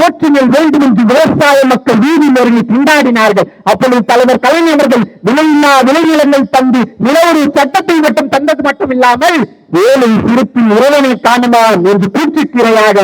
சோற்றுநெல் வேண்டும் என்று விவசாய மக்கள் வீதி இறங்கி திண்டாடினார்கள். அப்பொழுது தலைவர் கலைஞர்கள் விலையில்லா விளைநிலங்கள் தந்து நிலவரி சட்டத்தை மட்டும் தந்தது மட்டும் இல்லாமல் வேலை சிறுப்பின் உறவனை காணுமாம் என்று கூற்றுக்கிரையாக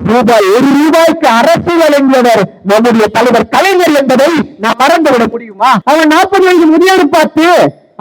ரூபாய் ஒரு ரூபாய்க்கு அரசு வழங்கியவர் நம்முடைய தலைவர் கலைஞர் என்பதை நாம் மறந்துவிட முடியுமா? அவன் நாற்பது வயது முதியோர் பார்த்து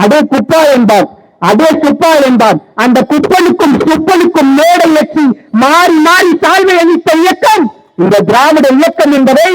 அதே குப்பா என்பார் அதே குப்பா என்பார் அந்த குப்பனுக்கும் சுப்பனுக்கும் மேடை வச்சு மாறி மாறி தாழ்வை அளித்த இயக்கம் இந்த திராவிட இயக்கம் என்பதை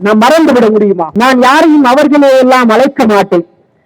நாம் மறந்துவிட முடியுமா? நான் யாரையும் அவர்களே எல்லாம் அழைக்க மாட்டேன்.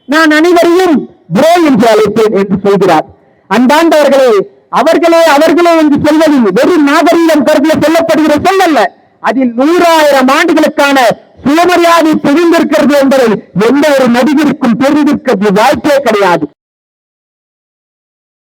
நான் அனைவரையும் புரோ என்று அழைப்பேன் என்று சொல்கிறார். அன்பாண்டவர்களே அவர்களே அவர்களே என்று சொல்வதில் வெறும் நாகரீகம் கருதிய சொல்லப்படுகிற சொல்லல்ல அதில் நூறாயிரம் ஆண்டுகளுக்கான சுயமரியாதை தெரிந்திருக்கிறது என்பதை எந்த ஒரு நடிகருக்கும் தெரிந்திருக்கிறது வாய்ப்பே கிடையாது.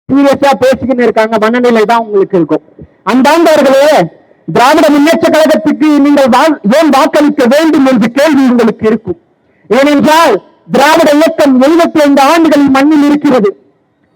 சீரியஸா பேசிக்கிட்டு இருக்காங்க மனநிலை தான் உங்களுக்கு இருக்கும். அன்பாண்டவர்களே திராவிட முன்னேற்ற கழகத்துக்கு நீங்கள் ஏன் வாக்களிக்க வேண்டும் என்ற கேள்வி உங்களுக்கு இருக்கும். ஏனென்றால் திராவிட இயக்கம் எழுபத்தி ஐந்து ஆண்டுகளில் மண்ணில் இருக்கிறது.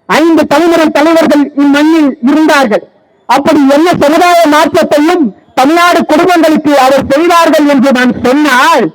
ஐந்து தலைமுறை தலைவர்கள் இம்மண்ணில் இருந்தார்கள். அப்படி என்ன சமுதாய மாற்றத்தையும் தமிழ்நாடு குடும்பங்களுக்கு அவர் செய்தார்கள் என்று நான் சொன்னால்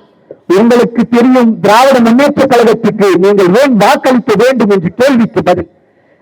உங்களுக்கு தெரியும் திராவிட முன்னேற்ற கழகத்துக்கு நீங்கள் ஏன் வாக்களிக்க வேண்டும் என்று கேள்விக்கு பதில்.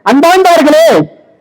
அன்பாண்டவர்களே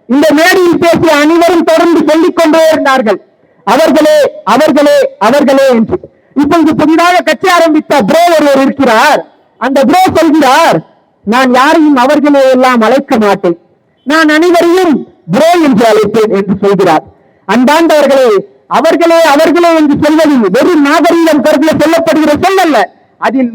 இந்த மேடையில் பேசிய அனைவரும் தொடர்ந்து சொல்லிக் கொண்டே இருந்தார்கள். அவர்களே அவர்களே அவர்களே என்று. இப்பொழுது புதிதாக கட்சி ஆரம்பித்த ப்ரோ ஒருவர் இருக்கிறார். அந்த ப்ரோ சொல்கிறார் நான் யாரையும் அவர்களே எல்லாம் அழைக்க மாட்டேன். நான் அனைவரையும் ப்ரோ என்று அழைப்பேன் என்று சொல்கிறார். அன்பாண்டவர்களே அவர்களே அவர்களே என்று சொல்வதில் வெறும் நாகரீகம் கருதிய சொல்லப்படுகிற சொல்லல்ல அதில்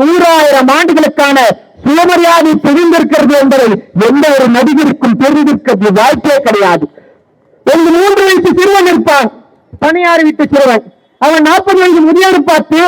நூறாயிரம் ஆண்டுகளுக்கான சுயமரியாதை தெரிந்திருக்கிறது என்பதை எந்த ஒரு நடிகருக்கும் தெரிந்திருக்கிறது வாய்ப்பே கிடையாது. ஒரு மூன்று வயசு சிறுவன் இருப்பான். பணியாறு விட்டு சிறுவன். அவன் நாற்பது வயது முதியோடு பார்த்து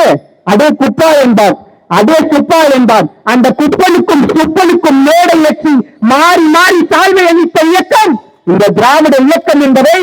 அதே குப்பா என்பான் அதே குப்பா என்பான் அந்த குப்பனுக்கும் சுப்பனுக்கும் மேடை வச்சு மாறி மாறி தாழ்வை அளித்த இயக்கம். இந்த திராவிட இயக்கம் என்பதை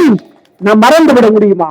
நாம் மறந்துவிட முடியுமா?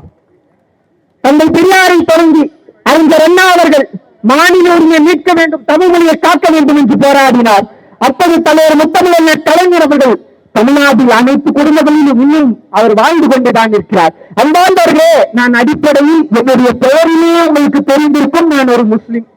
தந்தை பெரியாரை தொடங்கி அறிஞர் அண்ணா அவர்கள் மாநில உரிமையை மீட்க வேண்டும் தமிழ் மொழியை காக்க வேண்டும் என்று போராடினார். அப்போது தலைவர் முத்தமிழர் கலைஞர் அவர்கள் தமிழ்நாட்டில் அனைத்து குடும்பங்களிலும் இன்னும் அவர் வாழ்ந்து கொண்டுதான் இருக்கிறார். அன்பாண்டவர்களே நான் அடிப்படையில் என்னுடைய பெயரிலே உங்களுக்கு தெரிந்திருக்கும் நான் ஒரு முஸ்லிம்.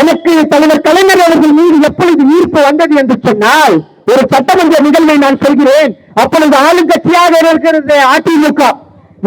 எனக்கு தலைவர் கலைஞர் அவர்கள் மீது எப்பொழுது ஈர்ப்பு வந்தது என்று சொன்னால் ஒரு சட்டமன்ற நிகழ்வை நான் சொல்கிறேன். அப்பொழுது ஆளுங்கட்சியாக இருக்கிறது அதிமுக.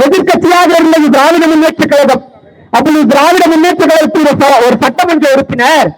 எதிர்கட்சியாக இருந்தது திராவிட முன்னேற்ற கழகம். அப்பொழுது திராவிட முன்னேற்ற கழகத்தில் ஒரு ஒரு சட்டமன்ற உறுப்பினர்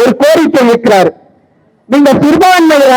ஒரு கோரிக்கை வைக்கிறார். நீங்க சிறுபான்மையில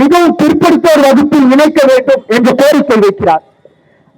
மிகவும் பிற்படுத்தோர் வகுப்பில் இணைக்க வேண்டும் என்று கோரிக்கை வைக்கிறார்.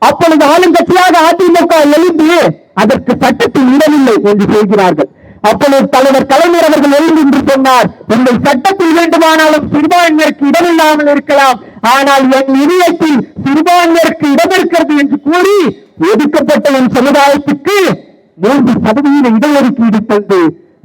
அப்பொழுது ஆளுங்கட்சியாக அதிமுக எழுந்து அதற்கு சட்டத்தில் இடமில்லை என்று சொல்கிறார்கள். அப்பொழுது தலைவர் கலைஞர் அவர்கள் எழுந்து என்று சொன்னார் உங்கள் சட்டத்தில் வேண்டுமானாலும் சிறுபான்மையருக்கு இடமில்லாமல் இருக்கலாம். ஆனால் என் இதயத்தில் சிறுபான்மையருக்கு இடம் இருக்கிறது என்று கூறி ஒதுக்கப்பட்ட என் சமுதாயத்துக்கு மூன்று சதவீத இடஒதுக்கீடு தந்து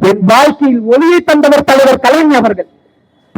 என் வாழ்க்கையில் ஒளியை தந்தவர் தலைவர் கலைஞர் அவர்கள்.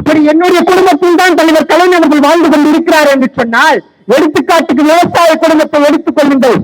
இப்படி என்னுடைய குடும்பத்தில் தான் தலைவர் கலைஞர் அவர்கள் வாழ்ந்து கொண்டிருக்கிறார் என்று சொன்னால் எடுத்துக்காட்டுக்கு விவசாய குடும்பத்தை எடுத்துக் கொள்ளுங்கள்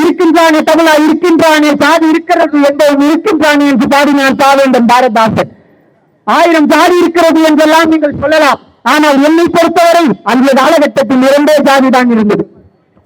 இருக்கின்றானே தமிழா இருக்கின்றானே சாதி இருக்கிறது என்பவன் இருக்கின்றானே என்று பாடினான் பாவேந்தன் பாரதாசன். ஆயிரம் ஜாதி இருக்கிறது என்றெல்லாம் நீங்கள் சொல்லலாம். ஆனால் என்னை பொறுத்தவரை அந்த காலகட்டத்தில் இரண்டே ஜாதி தான் இருந்தது.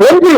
ஒன்று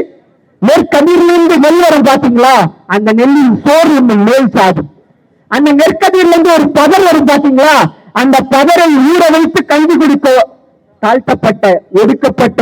நெற்கதிரிலிருந்து நெல் வரும் பாத்தீங்களா அந்த நெல்லின் சோறு என்னும் மேல் சாதி. அந்த நெற்கதிரிலிருந்து ஒரு பதர் வரும் பாத்தீங்களா அந்த பதரை ஊற வைத்து கல்வி கொடுக்க தாழ்த்தப்பட்ட ஒடுக்கப்பட்ட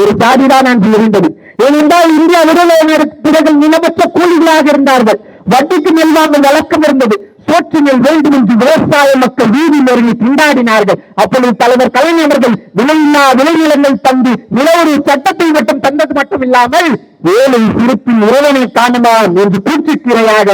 ஒரு ஜாதிதான் அன்று இருந்தது. ஏனென்றால் இந்தியா விடுதலை பிறகு நிலமற்ற கூலிகளாக இருந்தார்கள். வட்டிக்கு நெல்வாங்க வழக்கம் இருந்தது. சோற்று நெல் வேண்டும் என்று விவசாய மக்கள் வீதி நெருங்கி திண்டாடினார்கள். அப்பொழுது தலைவர் கலைஞர்கள் விலையில்லா விளைநிலங்கள் தந்து நிலவொரு சட்டத்தை மட்டும் தந்தது மட்டும் இல்லாமல் வேலை சிறப்பின் உறவனை காணுமா? என்று கூற்றுக்கிரையாக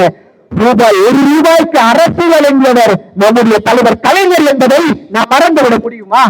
ரூபாய் ஒரு ரூபாய்க்கு அரசு வழங்கியவர் நம்முடைய தலைவர் கலைஞர் என்பதை நாம் மறந்துவிட முடியுமா?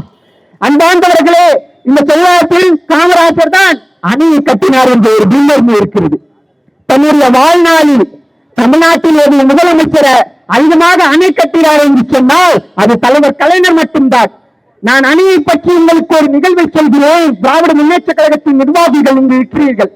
அன்பாண்டவர்களே இந்த செல்வாக்கில் காமராஜர் தான் அணையை கட்டினார் என்ற ஒரு பின்னர்மை இருக்கிறது. தன்னுடைய வாழ்நாளில் தமிழ்நாட்டில் ஒரு முதலமைச்சரை அதிகமாக அணை கட்டினார் என்று சொன்னால் அது தலைவர் கலைஞர் மட்டும்தான். நான் அணியை பற்றி உங்களுக்கு ஒரு நிகழ்வை சொல்கிறேன். திராவிட முன்னேற்ற கழகத்தின் நிர்வாகிகள் இங்கு இருக்கிறீர்கள்.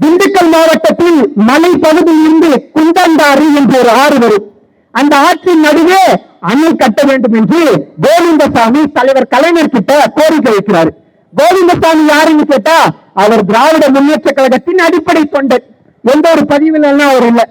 திண்டுக்கல் மாவட்டத்தில் மலை பகுதியில் இருந்து குந்தந்தாறு என்ற ஒரு ஆறு வரும். அந்த ஆற்றின் நடுவே அணை கட்ட வேண்டும் என்று கோவிந்தசாமி தலைவர் கலைஞர் கிட்ட கோரிக்கை வைக்கிறார். கோவிந்தசாமி யாருன்னு கேட்டா அவர் திராவிட முன்னேற்ற கழகத்தின் அடிப்படை தொண்டர். எந்த ஒரு பதிவில் அவர் இல்லை.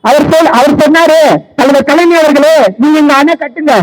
அவர் சொல் அவர் சொன்னாரு தலைவர் கலைஞர் அவர்களே நீங்க இந்த அணை கட்டுங்க.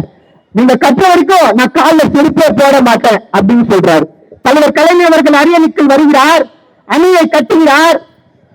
நீங்க கட்டுற வரைக்கும் நான் காலில் செருப்பே போட மாட்டேன் அப்படின்னு சொல்றாரு. தலைவர் கலைஞர் அவர்கள் அரியணைக்குள் வருகிறார். அணியை கட்டுகிறார்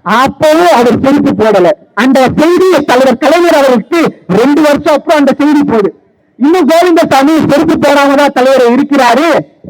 அப்பவும் அவர் செருப்பு போடல. அந்த செய்தி தலைவர் கலைஞர் அவர்களுக்கு ரெண்டு வருஷம் அப்புறம் அந்த செய்தி போகுது. இன்னும் கோவிந்தசாமி செருப்பு போடாம தான் தலைவர் இருக்கிறாரு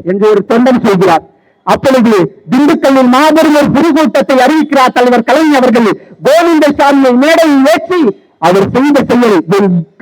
என்று ஒரு தொண்டன் சொல்கிறார். அப்பொழுது திண்டுக்கல்லில் மாபெரும் ஒரு பொதுக்கூட்டத்தை அறிவிக்கிறார் தலைவர் கலைஞர் அவர்கள். கோவிந்தசாமியை மேடையில் ஏற்றி அவர் செய்த செயல்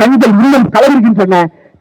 கண்கள் இன்னும் கலருகின்றன.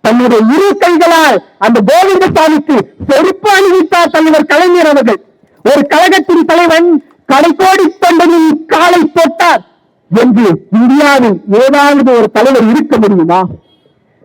தன்னுடைய இரு கைகளால் அந்த கோவிந்தசாமிக்கு செருப்பு அணிவித்தார் தலைவர் கலைஞர் அவர்கள். ஒரு கழகத்தின் தலைவன் கடைக்கோடி தொண்டனின் காலை போட்டார் என்று இந்தியாவில் ஏதாவது ஒரு தலைவர் இருக்க முடியுமா?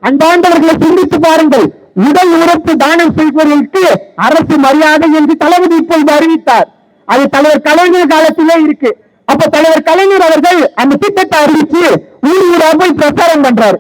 அன்பாண்டவர்களை சிந்தித்து பாருங்கள். உடல் உறுப்பு தானம் செய்பவர்களுக்கு அரசு மரியாதை என்று தளபதி இப்பொழுது அறிவித்தார். அது தலைவர் கலைஞர் காலத்திலே இருக்கு. அப்ப தலைவர் கலைஞர் அவர்கள் அந்த திட்டத்தை அறிவித்து ஊர் ஊரா போய் பிரச்சாரம் பண்றாரு.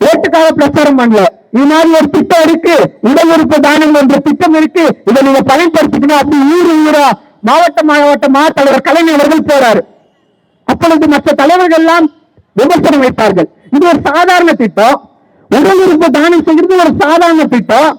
ஓட்டுக்காக பிரச்சாரம் பண்ணல. இது மாதிரி ஒரு திட்டம் இருக்கு. உடல் தானம் என்ற திட்டம் இருக்கு. இதை நீங்க பயன்படுத்திக்கணும். அப்படி ஊர் ஊரா மாவட்ட மாவட்டமா தலைவர் கலைஞர் அவர்கள் போறாரு. அப்பொழுது மற்ற தலைவர்கள் எல்லாம் விமர்சனம் வைப்பார்கள் இது ஒரு சாதாரண திட்டம். உடல் உறுப்பு தானம் செய்கிறது ஒரு சாதாரண திட்டம்.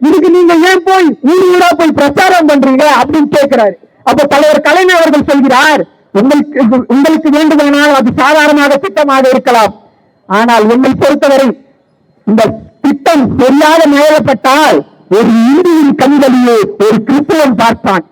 இதுக்கு நீங்க ஏன் போய் ஊர் ஊரா போய் பிரச்சாரம் பண்றீங்க அப்படின்னு கேட்கிறாரு அப்ப தலைவர் கலைஞர் அவர்கள் சொல்கிறார் உங்களுக்கு உங்களுக்கு வேண்டுமானால் அது சாதாரணமாக திட்டமாக இருக்கலாம். ஆனால் என்னை பொறுத்தவரை இந்த திட்டம் தெரியாத மேலப்பட்டால் ஒரு இந்தியின் கண்களிலே ஒரு கிறிஸ்தவன் பார்ப்பான்.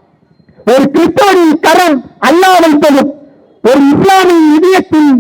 ஒரு கிறிஸ்தவனின் கரம் அல்லாஹ் வைத்ததும் ஒரு இஸ்லாமின் இதயத்தில்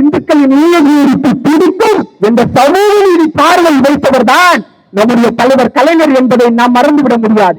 இந்துக்களின் நீதி பிடிக்கும் என்ற சமூக நீதி பார்வை வைத்தவர் தான் நம்முடைய தலைவர் கலைஞர் என்பதை நாம் மறந்துவிட முடியாது.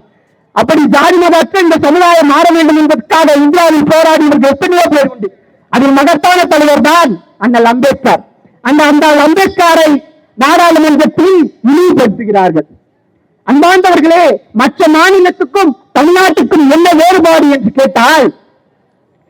அப்படி ஜாதி மதற்ற இந்த சமுதாயம் மாற வேண்டும் என்பதற்காக இந்தியாவில் போராடியவர்கள் எத்தனையோ பேர் உண்டு. அதில் மகத்தான தலைவர் தான் அண்ணல் அம்பேத்கர். அந்த அந்த அம்பேத்கரை நாடாளுமன்றத்தில் இழிவுபடுத்துகிறார்கள். அன்பார்ந்தவர்களே மற்ற மாநிலத்துக்கும் தமிழ்நாட்டுக்கும் என்ன வேறுபாடு என்று கேட்டால்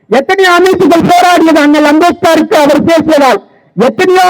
எத்தனையோ அமைப்புகள் போராடியது அண்ணல் அம்பேத்கருக்கு அவர் பேசியதால் எத்தனையோ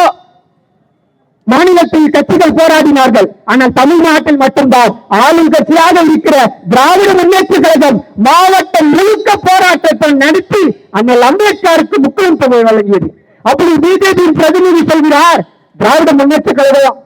மாநிலத்தில் கட்சிகள் போராடினார்கள். ஆனால் தமிழ்நாட்டில் மட்டும்தான் ஆளும் கட்சியாக இருக்கிற திராவிட முன்னேற்ற கழகம் மாவட்டம் முழுக்க போராட்டத்தை நடத்தி அண்ணல் அம்பேத்கருக்கு முக்கியத்துவம் வழங்கியது. அப்படி பிஜேபியின் பிரதிநிதி சொல்கிறார் திராவிட முன்னேற்ற கழகம்.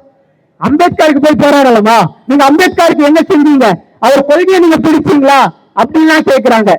அம்பேத்கருக்கு போய் போராடலாமா? நீங்க அம்பேத்கருக்கு என்ன செஞ்சீங்க? அவர் கொள்கையை நீங்க பிடிச்சீங்களா? அப்படின்லாம் கேட்கிறாங்க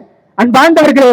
அன்பாண்டவர்களே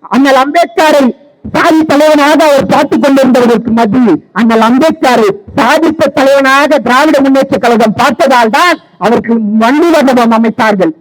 அண்ணல் அம்பேத்கரை சாதி தலைவனாக அவர் பார்த்துக் கொண்டிருந்தவர்களுக்கு மத்தியில் அண்ணல் அம்பேத்கரை சாதித்த தலைவனாக திராவிட முன்னேற்ற கழகம் பார்த்ததால் தான் அவருக்கு மண்ணு அமைத்தார்கள்.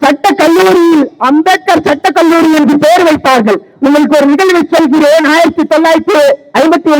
சட்ட கல்லூரியில் அம்பேத்கர் சட்ட கல்லூரி என்று பெயர் வைத்தார்கள். உங்களுக்கு ஒரு நிகழ்வை சொல்கிறேன். ஆயிரத்தி தொள்ளாயிரத்தி ஐம்பத்தி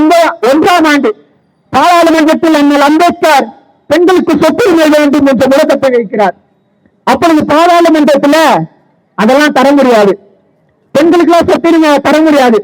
ஒன்றாம் ஆண்டு பாராளுமன்றத்தில் அண்ணல் அம்பேத்கர் பெண்களுக்கு சொத்துரிமை வேண்டும் என்று முழக்கத்தை வைக்கிறார். அப்பொழுது பாராளுமன்றத்தில் அதெல்லாம் தர முடியாது. பெண்களுக்கு சொத்துரிமை தர முடியாது.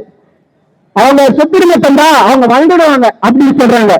அவங்க சொத்துரிமை தந்தா அவங்க வந்துடுவாங்க அப்படின்னு சொல்றாங்க.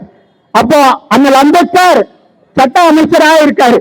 அப்போ அண்ணல் அம்பேத்கர் சட்ட அமைச்சராக இருக்காரு.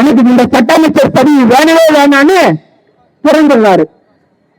எனக்கு இந்த சட்ட அமைச்சர் பதவி வேணவே வேணான்னு திறந்துடுறாரு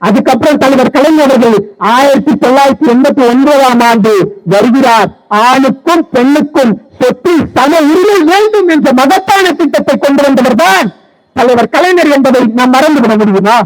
அதுக்கப்புறம் தலைவர் கலைஞர்கள் ஆயிரத்தி தொள்ளாயிரத்தி எண்பத்தி ஒன்பதாம் ஆண்டு வருகிறார். ஆணுக்கும் பெண்ணுக்கும் சொத்தில் சம உரிமை வேண்டும் என்ற மகத்தான திட்டத்தை கொண்டு வந்தவர் தான் தலைவர் கலைஞர் என்பதை நாம் மறந்துவிட முடியுமா?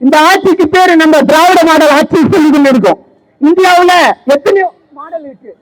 இந்த ஆட்சிக்கு பேரு நம்ம திராவிட மாடல் ஆட்சி சொல்லி கொண்டிருக்கோம் இந்தியாவுல எத்தனையோ மாடல் இருக்கு.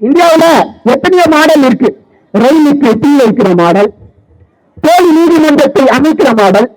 இந்தியாவுல எத்தனையோ மாடல் இருக்கு. ரயிலுக்கு டீ வைக்கிற மாடல் போலி நீதிமன்றத்தை அமைக்கிற மாடல்.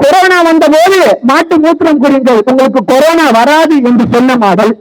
கொரோனா வந்த போது மாட்டு மூத்திரம் குடிங்கள் உங்களுக்கு கொரோனா வராது என்று சொன்ன மாடல்.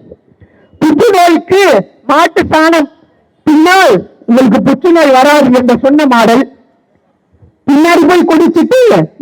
புற்றுநோய்க்கு மாட்டு சாணம் பின்னால் உங்களுக்கு புற்றுநோய் வராது என்று சொன்ன மாடல். பின்னாடி போய் குடிச்சிட்டு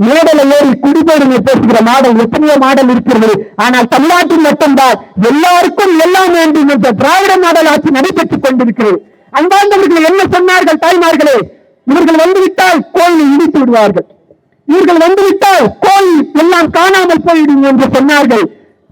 மேடல ஏறி குடிபெருமை பேசுகிற மாடல். எத்தனையோ மாடல் இருக்கிறது. ஆனால் தமிழ்நாட்டில் மட்டும்தான் எல்லாருக்கும் எல்லாம் வேண்டும் என்ற திராவிட மாடல் ஆட்சி நடைபெற்றுக் கொண்டிருக்கிறது. அன்பார்ந்தவர்கள் என்ன சொன்னார்கள் தாய்மார்களே? இவர்கள் வந்துவிட்டால் கோயிலை இடித்து விடுவார்கள். இவர்கள் வந்துவிட்டால் கோயில் எல்லாம் காணாமல் போயிடும் என்று சொன்னார்கள்.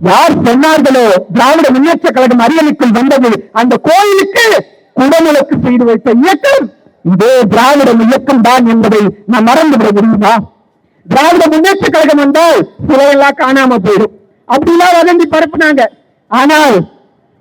யார் சொன்னார்களோ திராவிட முன்னேற்ற கழகம் அரியலுக்குள் வந்தது அந்த கோயிலுக்கு குடமுழக்கு செய்து வைத்த இயக்கம். இதே திராவிட இயக்கம் தான் என்பதை நாம் மறந்துவிட முடியுமா? திராவிட முன்னேற்ற கழகம் வந்தால் சிலையெல்லாம் காணாம போயிடும். அப்படிலாம் வதந்தி பரப்புனாங்க. ஆனால்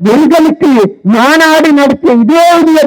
எங்களுக்கு மாநாடு நடத்திய இதே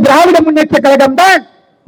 திராவிட முன்னேற்ற கழகம் தான்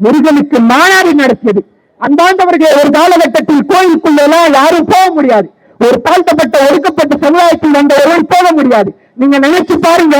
முருகனுக்கு மாநாடு நடத்தியது. அன்பாண்டவர்களே ஒரு காலகட்டத்தில் கோயிலுக்குள்ள எல்லாம் யாரும் போக முடியாது. ஒரு தாழ்த்தப்பட்ட ஒடுக்கப்பட்ட சமுதாயத்தில் வந்த ஒருவர் போக முடியாது. நீங்க நினைச்சு பாருங்க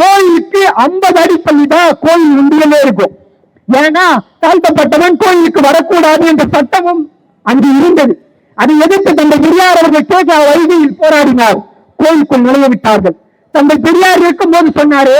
கோயிலுக்கு ஐம்பது அடிப்பள்ளி தான் கோயில் உண்டியலே இருக்கும். ஏன்னா தாழ்த்தப்பட்டவன் கோயிலுக்கு வரக்கூடாது என்ற சட்டமும் அங்கு இருந்தது. அதை எதிர்த்து தந்தை பெரியார் அவர்கள் கேட்க வைகையில் போராடினார். கோயிலுக்குள் நுழைய விட்டார்கள். தந்தை பெரியார் இருக்கும் போது சொன்னாரு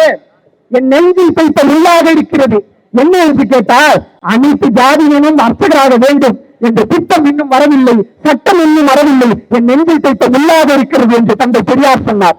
என் நெஞ்சில் பைத்த உள்ளாக இருக்கிறது. என்ன என்று கேட்டால் அனைத்து ஜாதியினும் அர்ச்சகராக வேண்டும் என்ற திட்டம் இன்னும் வரவில்லை சட்டம் இன்னும் வரவில்லை. என் நெஞ்சில் திட்டம் இல்லாத இருக்கிறது என்று தந்தை பெரியார் சொன்னார்.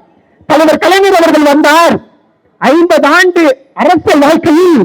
தலைவர் கலைஞர் அவர்கள் வந்தார். ஐம்பது ஆண்டு அரசியல் வாழ்க்கையில்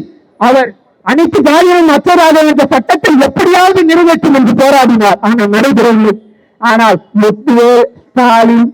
அவர் அனைத்து ஜாதியினும் அச்சராக என்ற சட்டத்தை எப்படியாவது நிறைவேற்றும் என்று போராடினார். ஆனால் நடைபெறவில்லை. ஆனால் முத்துவே ஸ்டாலின்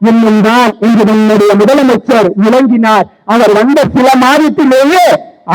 என்னும்தான் என்று நம்முடைய முதலமைச்சர் விளங்கினார். அவர் வந்த சில மாதத்திலேயே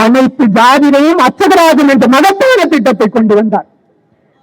அனைத்து ஜாதியையும் அச்சகராகும் என்ற மகத்தான திட்டத்தை கொண்டு வந்தார்.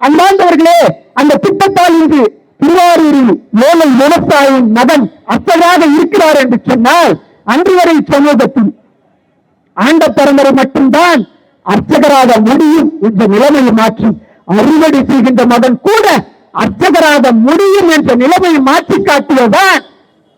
அன்பார்ந்தவர்களே அந்த திட்டத்தால் இன்று திருவாரூரில் ஏழை விவசாயியின் மகன் அச்சகராக இருக்கிறார் என்று சொன்னால் அன்று வரை சமூகத்தில் ஆண்ட பரம்பரை மட்டும்தான் அர்ச்சகராக முடியும் என்ற நிலைமையை மாற்றி அறுவடை செய்கின்ற மகன் கூட அர்ச்சகராக முடியும் என்ற நிலைமையை மாற்றி காட்டியதான்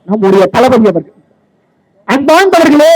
நம்முடைய தளபதி அவர்கள். அன்பாண்டவர்களே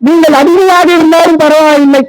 நீங்கள் அடிமையாக இருந்தாலும் பரவாயில்லை.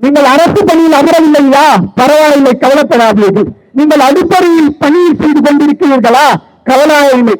நீங்கள் அரசு பணியில் அமரவில்லையா பரவாயில்லை கவலைப்படாதீர்கள். நீங்கள் அடுப்பறையில் பணியில் செய்து கொண்டிருக்கிறீர்களா? கவலாயில்லை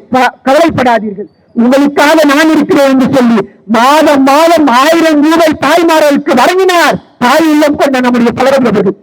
கவலைப்படாதீர்கள். உங்களுக்காக நான் இருக்கிறேன் என்று சொல்லி மாதம் மாதம் ஆயிரம் ரூபாய் தாய்மார்களுக்கு வழங்கினார் தாய் இல்லம் கொண்ட நம்முடைய தலைவர்கள்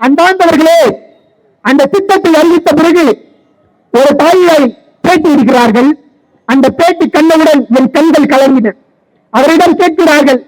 அன்பாந்தவர்களே அந்த திட்டத்தை அறிவித்த பிறகு ஒரு தாயை பேட்டி இருக்கிறார்கள். அந்த பேட்டி கண்டவுடன் என் கண்கள் கலங்கின. அவரிடம் கேட்கிறார்கள்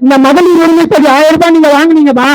இந்த மகளிர் உரிமை தொகை ஆயிரம் ரூபாய் நீங்க வாங்குனீங்கம்மா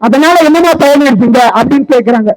அதனால என்னமா பயன் எடுப்பீங்க? அப்படின்னு கேட்கிறாங்க.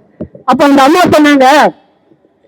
அப்ப அந்த அம்மா சொன்னாங்க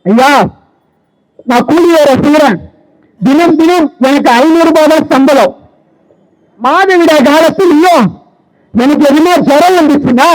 ஐயா நான் கூலி வேலை செய்யறேன் தினம் தினம் எனக்கு ஐநூறு ரூபாய் தான் சம்பளம். மாதவிட காலத்திலையும் எனக்கு எதுவுமே ஜுரம் வந்துச்சுன்னா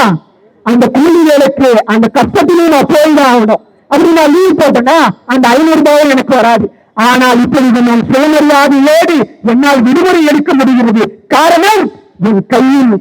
அந்த கூலி வேலைக்கு அந்த கஷ்டத்திலையும் நான் போய்தான் ஆகணும். அப்படி நான் லீவ் போட்டேன்னா அந்த ஐநூறு ரூபாயும் எனக்கு வராது. ஆனால் இப்பொழுது நான் சுயமரியாதையோடு என்னால் விடுமுறை எடுக்க முடிகிறது. காரணம் என் கையில்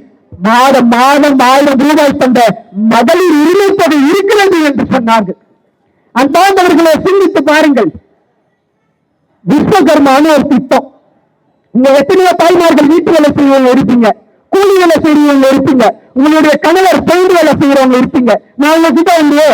மாதம் மாதம் ஆயிரம் ரூபாய் தந்த மகளிர் உரிமை தொகை இருக்கிறது என்று சொன்னார்கள். அன்பாந்தவர்களை சிந்தித்து பாருங்கள். விஸ்வகர்மான்னு ஒரு திட்டம். உங்க எத்தனையோ தாய்மார்கள் வீட்டு வேலை செய்வங்க இருப்பீங்க கூலி வேலை செய்யறவங்க இருப்பீங்க உங்களுடைய கணவர் பெயிண்ட் வேலை செய்யறவங்க இருப்பீங்க. நான் உங்ககிட்ட இல்லையே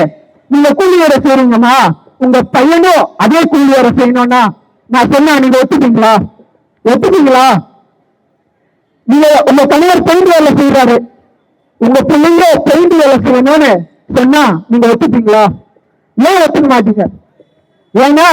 நீங்க கூலி வேலை செய்றீங்கம்மா. உங்க பையனும் அதே கூலி வேலை செய்யணும்னா நான் சொன்னா நீங்க ஒத்துப்பீங்களா? ஒத்துப்பீங்களா? நீங்க உங்க கணவர் பெயிண்ட் வேலை செய்யறாரு உங்க பிள்ளைங்க பெயிண்ட் வேலை செய்யணும்னு சொன்னா நீங்க ஒத்துப்பீங்களா? ஏன் ஒத்துக்க மாட்டீங்க? ஏன்னா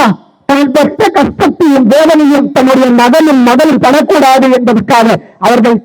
தன் பெற்ற கஷ்டத்தையும் வேதனையும் தன்னுடைய மகனும் மகளும் படக்கூடாது என்பதற்காக அவர்கள்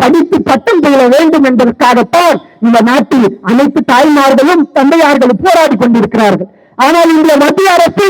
படித்து பட்டம் பெற வேண்டும் என்பதற்காகத்தான் இந்த நாட்டில் அனைத்து தாய்மார்களும் தந்தையார்களும் போராடி கொண்டிருக்கிறார்கள். ஆனால் இந்த மத்திய அரசு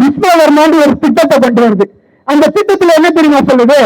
விஸ்வகர்மான்னு ஒரு திட்டத்தை கொண்டு வருது. அந்த திட்டத்துல என்ன தெரியுமா சொல்லுது?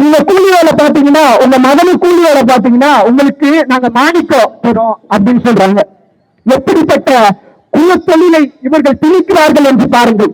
நீங்க கூலி வேலை பாத்தீங்கன்னா உங்க மகனு கூலி வேலை பாத்தீங்கன்னா உங்களுக்கு நாங்க மாணிக்கம் தரோம் அப்படின்னு சொல்றாங்க. எப்படிப்பட்ட குலத்தொழிலை இவர்கள் திணிக்கிறார்கள் என்று பாருங்கள்.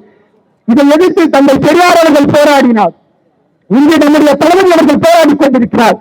இதை எதிர்த்து தந்தை பெரியார் அவர்கள் போராடினார். இன்று நம்முடைய தலைவர் அவர்கள் போராடி கொண்டிருக்கிறார்.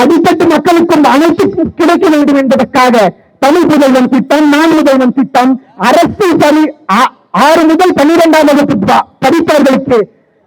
அடித்தட்டு மக்களுக்கும் அனைத்து கிடைக்க வேண்டும் என்பதற்காக தமிழ் புதல்வன் திட்டம் நான் முதல்வன் திட்டம் அரசு சரி ஆ- ஆறு முதல் பன்னிரெண்டாம் வகுப்பு படிப்பவர்களுக்கு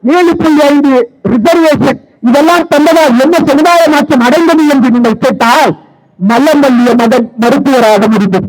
ஏழு புள்ளி ஐந்து ரிசர்வேஷன் இதெல்லாம் தந்ததால் என்ன சமுதாய மாற்றம் அடைந்தது என்று நீங்கள் கேட்டால் மல்லமல்லிய மகன் மருத்துவராக முடிந்தது.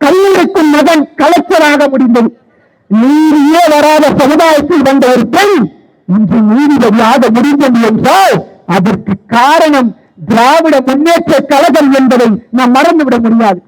கல்லூரிக்கும் மகன் கலெக்டராக முடிந்தது. நீதியே வராத சமுதாயத்தில் வந்த ஒரு பெண் இன்று நீதிபதியாக முடிந்தது என்றால் அதற்கு காரணம் திராவிட முன்னேற்ற கழகம் என்பதை நாம் மறந்துவிட முடியாது.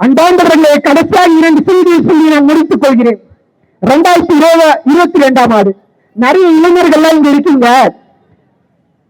அன்பாண்டவர்களே கடைசியாக இரண்டு செய்தியை சொல்லி நான் முடித்துக் கொள்கிறேன். இரண்டாயிரத்தி இருபது இருபத்தி இரண்டாம் ஆண்டு. நிறைய இளைஞர்கள்லாம் இங்க இருக்கீங்க.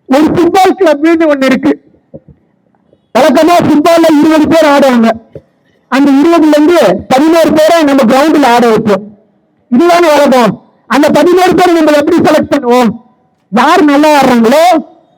ஒரு ஃபுட்பால் கிளப்னு ஒண்ணு இருக்கு. வழக்கமா ஃபுட்பால்ல இருபது பேர் ஆடுவாங்க. அந்த இருபதுல இருந்து பதினோரு பேரை நம்ம கிரவுண்டில் ஆட வைப்போம். இதுதான் வழக்கம். அந்த பதினோரு பேர் நம்ம எப்படி செலக்ட் பண்ணுவோம்? யார் நல்லா ஆடுறாங்களோ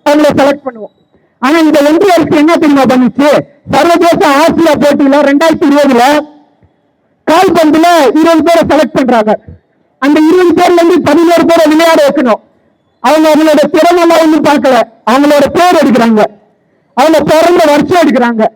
அவங்கள செலக்ட் பண்ணுவோம். ஆனா இந்த ஒன்றிய அரசு என்ன தெரியுமா பண்ணுச்சு? சர்வதேச ஆசியா போட்டியில ரெண்டாயிரத்தி இருபதுல கால்பந்துல இருபது பேரை செலக்ட் பண்றாங்க. அந்த இருபது பேர்ல இருந்து பதினோரு பேரை விளையாட வைக்கணும். அவங்க அவங்களோட திறமெல்லாம் ஒன்றும் பார்க்கல. அவங்களோட பேர் எடுக்கிறாங்க. அவங்க பிறந்த வருஷம் எடுக்கிறாங்க.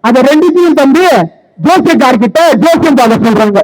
அதை ரெண்டுத்தையும் தம்பி ஜோசியக்கார் கிட்ட ஜோசியம் பார்க்க சொல்றாங்க.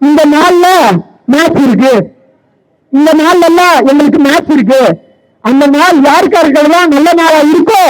இந்த நாள்ல மேட்ச் இருக்கு. இந்த நாள்ல எல்லாம் எங்களுக்கு மேட்ச் இருக்கு. அந்த நாள் யாருக்காருக்கெல்லாம் நல்ல நாளா இருக்கோ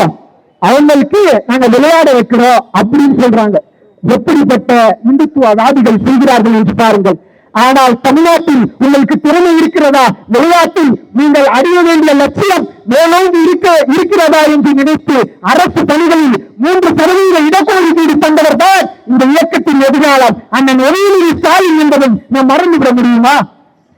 அவங்களுக்கு நாங்க விளையாட வைக்கிறோம் அப்படின்னு சொல்றாங்க. எப்படிப்பட்ட இந்துத்துவவாதிகள் செய்கிறார்கள் என்று பாருங்கள். ஆனால் தமிழ்நாட்டில் உங்களுக்கு திறமை இருக்கிறதா? விளையாட்டில் நீங்கள் அடைய வேண்டிய லட்சியம் மேலோங்கி இருக்க இருக்கிறதா என்று நினைத்து அரசு பணிகளில் மூன்று சதவீத இடஒதுக்கீடு தந்தவர் தான் இந்த இயக்கத்தின் எதிர்காலம். அண்ணன் உதயநிதி ஸ்டாலின் என்பதை நாம் மறந்துவிட முடியுமா?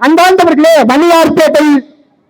அன்பார்ந்தவர்களே மணியார்பேட்டை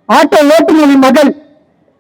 ஆட்டோ ஓட்டுநரின் மகள்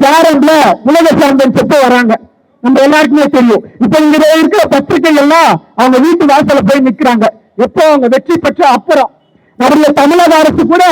கேரம்ல உலக சாம்பியன்ஷிப் வராங்க. நம்ம எல்லாருக்குமே தெரியும். இப்ப இங்க இருக்கிற பத்திரிகை எல்லாம் அவங்க வீட்டு வாசல போய் நிக்கிறாங்க. எப்போ அவங்க வெற்றி பெற்ற அப்புறம். நம்முடைய தமிழக அரசு கூட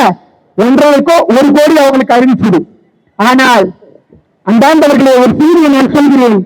ஒன்றரைக்கோ ஒரு கோடி அவங்களுக்கு அறிவிச்சிடும் ஆனால் அன்பாண்டவர்களே ஒரு செய்தியை நான் சொல்கிறேன்.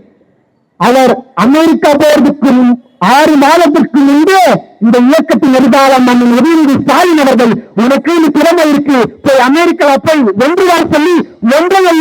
அவர் அமெரிக்கா போவதற்கு முன் ஆறு மாதத்திற்கு முன்பே இந்த இயக்கத்தின் எதிர்காலம் மன்னன் உதயநிதி ஸ்டாலின் அவர்கள் உனக்கு இந்த திறமை இருக்கு. போய் அமெரிக்கா போய் ஒன்றுவார் சொல்லி ஒன்றரை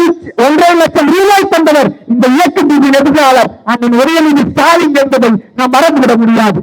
ஒன்றரை லட்சம் ரூபாய் தந்தவர் இந்த இயக்கத்தின் எதிர்காலம் அண்ணன் உதயநிதி ஸ்டாலின் என்பதை நாம் மறந்துவிட முடியாது.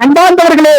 அன்பார்ந்தவர்களே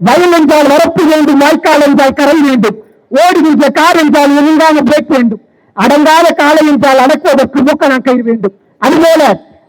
வயல் என்றால் வரப்பு வேண்டும் வாய்க்கால் என்றால் கரை வேண்டும். ஓடுகின்ற கார் என்றால் ஒழுங்கான பிரேக் வேண்டும். அடங்காத காலை என்றால் அடக்குவதற்கு நான் கயிறு வேண்டும். அதுபோல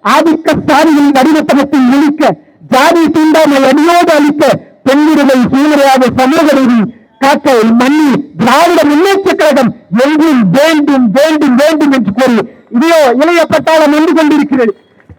ஆதிக்க சாதிகளின் அடிமத்தனத்தை ஒழிக்க ஜாதி தீண்டாமை அடியோடு அளிக்க பெண்ணுரிமை சூழ்நிலையாக சமூக நீதி காக்க மண்ணி திராவிட முன்னேற்ற கழகம் எங்கும் வேண்டும் வேண்டும் வேண்டும் என்று கூறி இதோ இளைய பட்டாளம் வந்து கொண்டிருக்கிறது.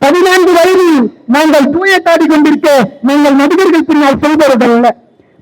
பதினான்கு வயதில் நாங்கள் தூய தாடி கொண்டிருக்க நாங்கள் நடிகர்கள் பின்னால் செல்பவர்கள் அல்ல.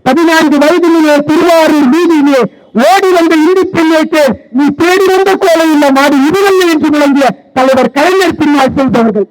பதினான்கு வயதிலே திருவாரூர் வீதியிலே ஓடி வந்த இந்தி பெண்ணுக்கு நீ தேடி வந்த கோலை இல்ல மாடு இதுவல்ல என்று விளங்கிய தலைவர் கலைஞர் பின்னால் செல்பவர்கள்.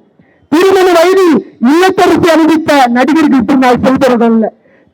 திருமண வயதில் இல்லத்தரசி அறிவித்த நடிகர்கள் பின்னால் செல்பவர்கள் அல்ல.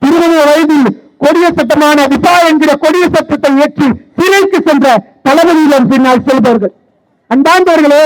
திருமண வயதில் கொடிய சட்டமான விசா என்கிற கொடிய சட்டத்தை ஏற்றி சிறைக்கு சென்ற தளபதியிடம் பின்னால் செல்பவர்கள். அன்பாந்தவர்களே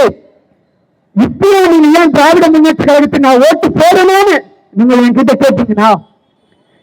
இப்பயே நீங்க ஏன் திராவிட முன்னேற்ற கழகத்தை நான் ஓட்டு போடணும்னு நீங்கள் என்கிட்ட கேட்டீங்கன்னா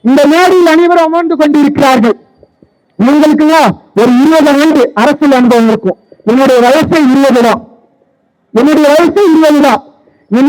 இந்த மேடையில் அனைவரும் அமர்ந்து கொண்டிருக்கிறார்கள். உங்களுக்கு ஒரு இருபது ஆண்டு அரசியல் அனுபவம் இருக்கும். என்னுடைய வயசை இருபது தான். என்னுடைய வயசு இருபதுதான்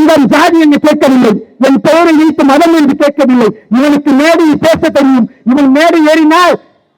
தான் ஜாதி என்று கேட்கவில்லை. என் பெயரை வைத்து மதம் என்று கேட்கவில்லை. இவனுக்கு மேடையில் பேச தெரியும். இவன் மேடை ஏறினால்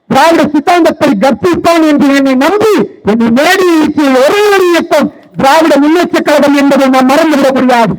திராவிட சித்தாந்தத்தை கற்பிப்பான் என்று என்னை நம்பி என்னை மேடையில் ஏற்றிய ஒரே ஒரு இயக்கம் திராவிட முன்னேற்ற கழகம் என்பதை நாம் மறந்துவிடக் முடியாது.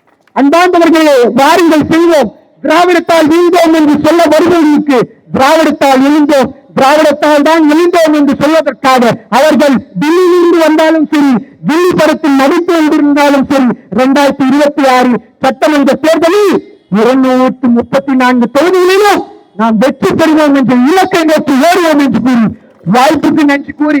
அன்பாந்தவர்களே வாருங்கள் செய்வோம். திராவிடத்தால் வீழ்ந்தோம் என்று சொல்ல வருபவர்களுக்கு திராவிடத்தால் எழுந்தோம். திராவிடத்தால் தான் எழுந்தோம் என்று சொல்வதற்காக அவர்கள் டெல்லியிலிருந்து வந்தாலும் சரி தில்லி படத்தில் நடித்து கொண்டிருந்தாலும் சரி இரண்டாயிரத்தி இருபத்தி ஆறு சட்டமன்ற தேர்தலில் இருநூற்று முப்பத்தி நான்கு தொகுதிகளிலும் நாம் வெற்றி பெறுவோம் என்று இலக்கை நோக்கி ஓடுவோம் என்று கூறி வாய்ப்புக்கு நன்றி கூறி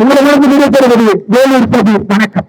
உங்களிடமிருந்து விடைபெறுவது வேலூர் பதி வணக்கம்.